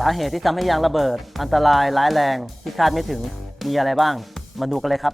สาเหตุที่ทำให้ยางระเบิด อันตรายร้ายแรงที่คาดไม่ถึงมีอะไรบ้าง มาดูกันเลยครับ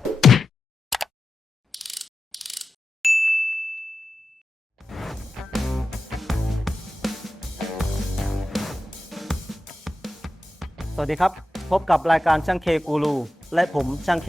สวัสดีครับ พบกับรายการช่างเคกูรูและผมช่างเค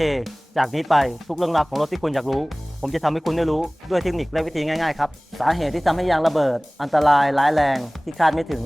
จากนี้ไปทุกเรื่องราวของรถที่คุณอยากรู้ ผมจะทำให้คุณได้รู้ด้วยเทคนิคและวิธีง่ายๆครับ สาเหตุที่ทำให้ยางระเบิด อันตรายร้ายแรงที่คาดไม่ถึง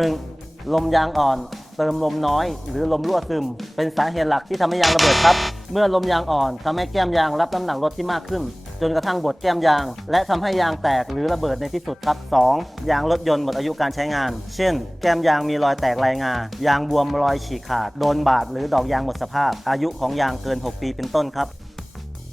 1. ลมยางอ่อน เติมลมน้อย หรือลมรั่วซึม เป็นสาเหตุหลักที่ทำให้ยางระเบิดครับ เมื่อลมยางอ่อนทำให้แก้มยางรับน้ำหนักรถที่มากขึ้น จนกระทั่งบดแก้มยาง และทำให้ยางแตกหรือระเบิดในที่สุดครับ 2. ยางรถยนต์หมดอายุการใช้งาน เช่น แก้มยางมีรอยแตกลายงา ยางบวมรอยฉีกขาด โดนบาดหรือดอกยางหมดสภาพ อายุของยางเกิน 6 ปีเป็นต้นครับ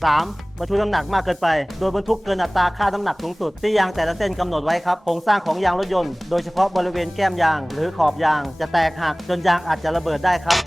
3. บรรทุกน้ำหนักมากเกินไป โดยบรรทุกเกินอัตราค่าน้ำหนักสูงสุดที่ยางแต่ละเส้นกำหนดไว้ครับ โครงสร้างของยางรถยนต์ โดยเฉพาะบริเวณแก้มยาง หรือขอบยาง จะแตกหักจนยางอาจจะระเบิดได้ครับ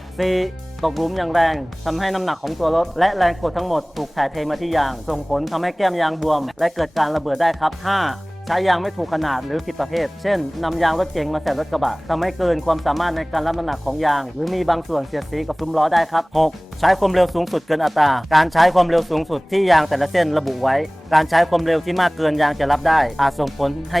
4. ตกหลุมอย่างแรงทำให้น้ำหนักของตัวรถ และแรงกดทั้งหมดถูกถ่ายเทมาที่ยาง ส่งผลทำให้แก้มยางบวม และเกิดการระเบิดได้ครับ 5. ใช้ยางไม่ถูกขนาดหรือผิดประเภท เช่นนำยางรถเก๋งมาใส่รถกระบะทำให้เกินความสามารถในการรับน้ำหนักของยาง หรือมีบางส่วนเสียดสีกับซุ้มล้อได้ครับ 6. ใช้ความเร็วสูงสุดเกินอัตรา การใช้ความเร็วสูงสุดที่ยางแต่ละเส้นระบุไว้ การใช้ความเร็วที่มากเกินยางจะรับได้ อาจส่งผลให้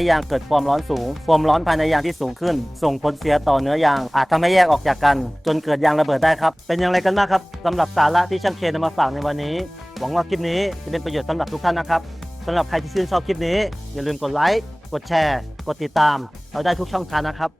ยางเกิดความร้อนสูง ความร้อนภายในยางที่สูงขึ้น ส่งผลเสียต่อเนื้อยาง อาจทำให้แยกออกจากกัน จนเกิดยางระเบิดได้ครับ เป็นอย่างไรกันบ้างครับสำหรับสาระที่ช่างเคนนำมาฝากในวันนี้ หวังว่าคลิปนี้จะเป็นประโยชน์สำหรับทุกท่านนะครับ สำหรับใครที่ชื่นชอบคลิปนี้ อย่าลืมกดไลค์ กดแชร์ กดติดตาม เราได้ทุกช่องทางนะครับ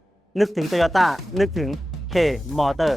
นึกถึง Toyota นึกถึง K Motor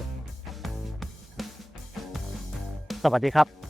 สวัสดีครับ